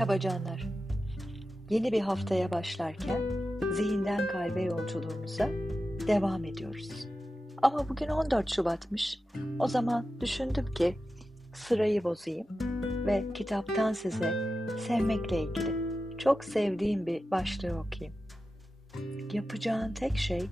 Merhaba canlar. Yeni bir haftaya başlarken zihinden kalbe yolculuğumuza devam ediyoruz. Ama bugün 14 Şubat'mış. O zaman düşündüm ki sırayı bozayım ve kitaptan size sevmekle ilgili çok sevdiğim bir başlığı okuyayım. Yapacağın tek şey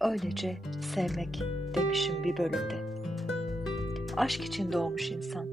öylece sevmek demişim bir bölümde. Aşk için doğmuş insan,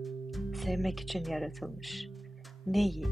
sevmek için yaratılmış neyi,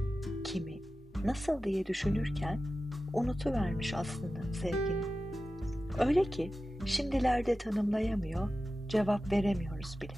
kimi, nasıl diye düşünürken unutuvermiş aslında sevgini. Öyle ki şimdilerde tanımlayamıyor, cevap veremiyoruz bile.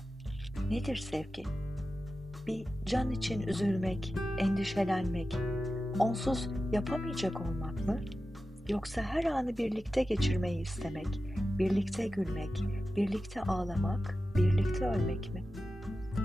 Nedir sevgi? Bir can için üzülmek, endişelenmek, onsuz yapamayacak olmak mı? Yoksa her anı birlikte geçirmeyi istemek, birlikte gülmek, birlikte ağlamak, birlikte ölmek mi?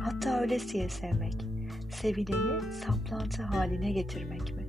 Hatta öylesiye sevmek, sevileni saplantı haline getirmek mi?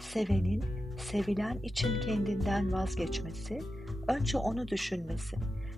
Sevenin sevilen için kendinden vazgeçmesi, önce onu düşünmesi,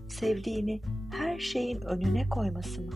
sevdiğini her şeyin önüne koyması mı?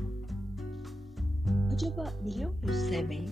Acaba biliyor muyuz sevmeyi?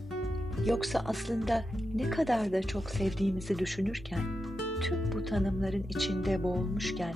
Yoksa aslında ne kadar da çok sevdiğimizi düşünürken, tüm bu tanımların içinde boğulmuşken,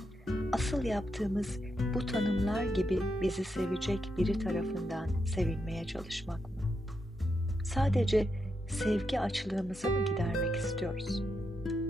asıl yaptığımız bu tanımlar gibi bizi sevecek biri tarafından sevilmeye çalışmak mı? Sadece sevgi açlığımızı mı gidermek istiyoruz?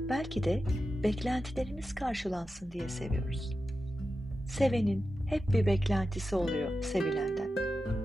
Belki de beklentilerimiz karşılansın diye seviyoruz. Sevenin hep bir beklentisi oluyor sevilenden.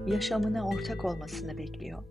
Yaşamına ortak olmasını bekliyor.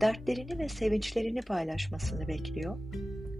Dertlerini ve sevinçlerini paylaşmasını bekliyor.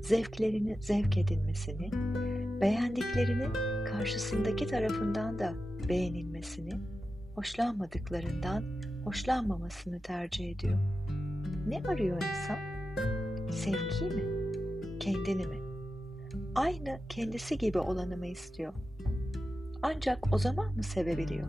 Zevklerini zevk edinmesini, beğendiklerinin karşısındaki tarafından da beğenilmesini, hoşlanmadıklarından hoşlanmamasını tercih ediyor. Ne arıyor insan? Sevgiyi mi? Kendini mi? Aynı kendisi gibi olanı mı istiyor? Ancak o zaman mı sevebiliyor?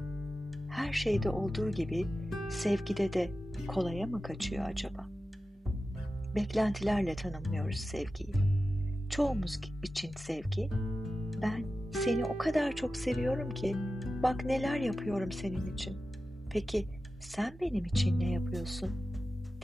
Her şeyde olduğu gibi sevgide de kolaya mı kaçıyor acaba? Beklentilerle tanımlıyoruz sevgiyi. Çoğumuz için sevgi, ben seni o kadar çok seviyorum ki bak neler yapıyorum senin için. Peki sen benim için ne yapıyorsun?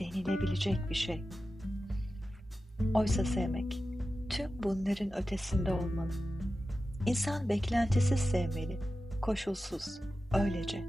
Denilebilecek bir şey. Oysa sevmek tüm bunların ötesinde olmalı. İnsan beklentisiz sevmeli, koşulsuz, öylece,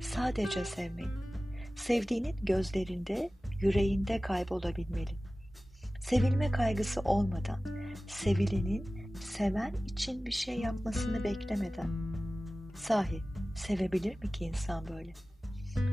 sadece sevmeli. Sevdiğinin gözlerinde, yüreğinde kaybolabilmeli. Sevilme kaygısı olmadan, sevilenin seven için bir şey yapmasını beklemeden. Sahi sevebilir mi ki insan böyle?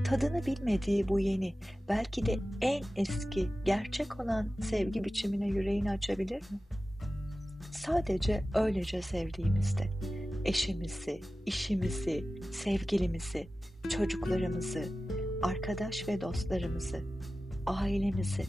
Tadını bilmediği bu yeni, belki de en eski, gerçek olan sevgi biçimine yüreğini açabilir mi? Sadece öylece sevdiğimizde eşimizi, işimizi, sevgilimizi, çocuklarımızı, arkadaş ve dostlarımızı, ailemizi,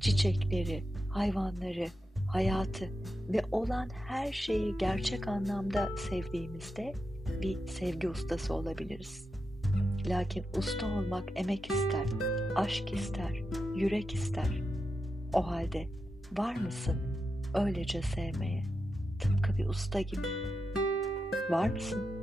çiçekleri, hayvanları, hayatı ve olan her şeyi gerçek anlamda sevdiğimizde bir sevgi ustası olabiliriz. Lakin usta olmak emek ister, aşk ister, yürek ister. O halde var mısın öylece sevmeye? Tıpkı bir usta gibi. Var mısın?